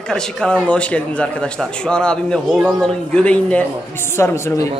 Karışık kanalına hoş geldiniz arkadaşlar. Şu an abimle Hollanda'nın göbeğinde bir susar mısın Ömer'im?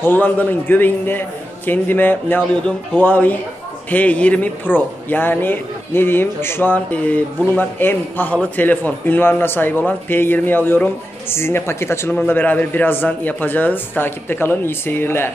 Hollanda'nın göbeğinde kendime ne alıyordum? Huawei P20 Pro. Yani ne diyeyim şu an e, bulunan en pahalı telefon. Ünvanına sahip olan P20'yi alıyorum. Sizinle paket açılımında beraber birazdan yapacağız. Takipte kalın. İyi seyirler.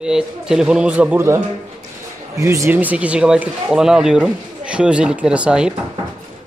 Evet, telefonumuz da burada. 128 GB'lık olanı alıyorum. Şu özelliklere sahip.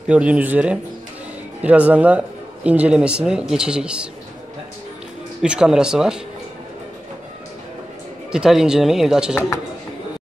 Gördüğünüz üzere. Birazdan da incelemesini geçeceğiz. 3 kamerası var. Detaylı incelemeyi evde açacağım.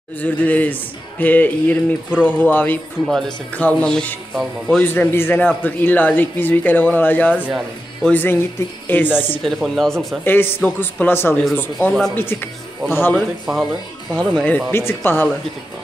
Özür dileriz. P20 Pro Huawei Maalesef kalmamış. Kalmamış. O yüzden biz de ne yaptık? İlla dedik biz bir telefon alacağız. Yani. O yüzden gittik İlla ki bir telefon lazımsa S9 Plus alıyoruz. S9 Plus Ondan bir alıyoruz. tık ondan pahalı. bir tık pahalı. Pahalı mı? Evet, Pahalı, bir evet. tık pahalı. Bir tık pahalı.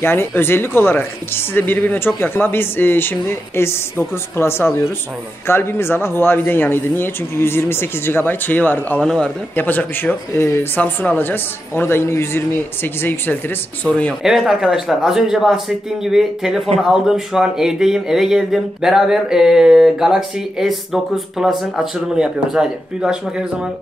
Yani özellik olarak ikisi de birbirine çok yakın ama biz e, şimdi S9 Plus'ı alıyoruz. Aynen. Kalbimiz ama Huawei'den yanıydı. Niye? Çünkü 128 GB şeyi vardı, alanı vardı. Yapacak bir şey yok. E, Samsung alacağız. Onu da yine 128'e yükseltiriz. Sorun yok. Evet arkadaşlar az önce bahsettiğim gibi telefonu aldım. Şu an evdeyim. Eve geldim. Beraber e, Galaxy S9 Plus'ın açılımını yapıyoruz. Haydi. Suyu da açmak her zaman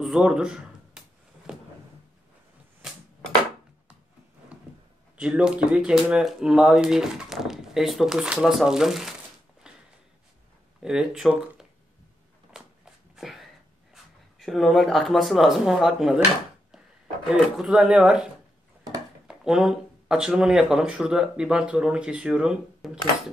zordur. Cillok gibi kendime mavi bir S9 Plus aldım. Evet çok Şöyle normalde akması lazım ama akmadı. Evet kutuda ne var? Onun açılımını yapalım. Şurada bir bant var onu kesiyorum. Kestim.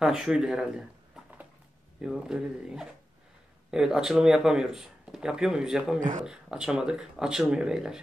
Ha şuydu herhalde. Yok öyle de değil. Evet açılımı yapamıyoruz. Yapıyor muyuz? Yapamıyoruz. Açamadık. Açılmıyor beyler.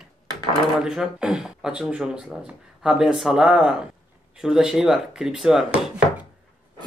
Normalde şu an açılmış olması lazım. Ha ben salam. Şurada şey var. Klipsi varmış.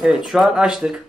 Evet şu an açtık.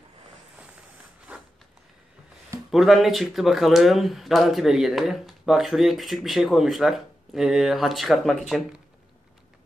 Buradan ne çıktı bakalım. Garanti belgeleri. Bak şuraya küçük bir şey koymuşlar. Ee, hat çıkartmak için.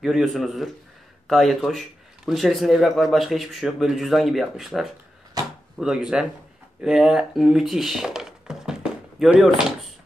Görüyorsunuzdur. Gayet hoş. Bunun içerisinde evrak var. Başka hiçbir şey yok. Böyle cüzdan gibi yapmışlar. Bu da güzel. Ve müthiş. Görüyorsunuz.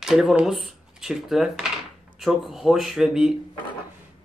Telefonumuz çıktı. Çok hoş ve bir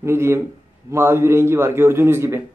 ne diyeyim mavi bir rengi var gördüğünüz gibi.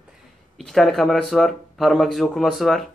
İki tane kamerası var. Parmak izi okuması var.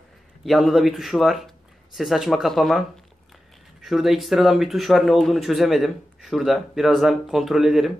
Yanında da bir tuşu var. Ses açma kapama. Şurada ekstradan bir tuş var. Ne olduğunu çözemedim. Şurada. Birazdan kontrol ederim.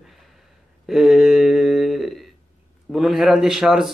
Ee, bunun herhalde şarj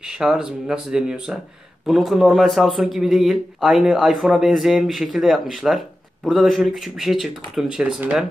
şarj mı nasıl deniyorsa. Bununki normal Samsung gibi değil. Aynı iPhone'a benzeyen bir şekilde yapmışlar. Burada da şöyle küçük bir şey çıktı kutunun içerisinden.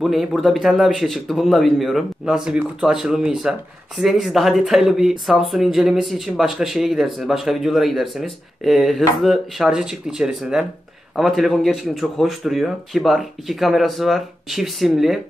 Bu ne? Burada bir tane daha bir şey çıktı. Bunu da bilmiyorum. Nasıl bir kutu açılımıysa. Siz en iyisi daha detaylı bir Samsung incelemesi için başka şeye gidersiniz. Başka videolara gidersiniz. Ee, hızlı şarjı çıktı içerisinden. Ama telefon gerçekten çok hoş duruyor. Kibar. iki kamerası var. Çift simli.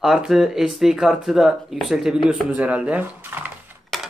Artı SD kartı da yükseltebiliyorsunuz herhalde.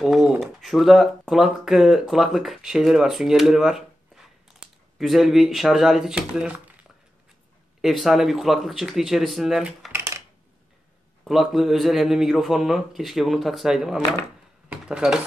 Oo. Şurada kulak kulaklık şeyleri var, süngerleri var. Güzel bir şarj aleti çıktı. Efsane bir kulaklık çıktı içerisinden. Kulaklığı özel hem de mikrofonlu. Keşke bunu taksaydım ama takarız.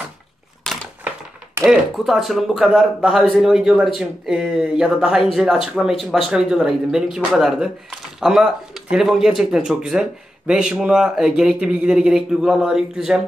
Evet kutu açılım bu kadar. Daha özel videolar için e, ya da daha inceli açıklama için başka videolara gidin. Benimki bu kadardı. Ama telefon gerçekten çok güzel. Ben şimdi buna e, gerekli bilgileri, gerekli uygulamaları yükleyeceğim.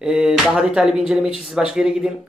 E, daha detaylı bir inceleme için siz başka yere gidin.